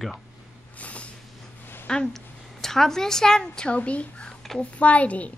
Go. Um, Thomas and Toby were fighting.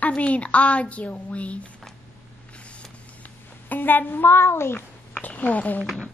I mean, arguing. And then Molly came.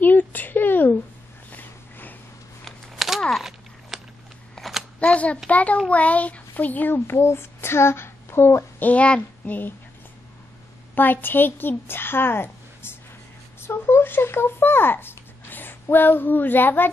You too. But there's a better way for you both to Andy by taking turns. So who should go first? Well, who's ever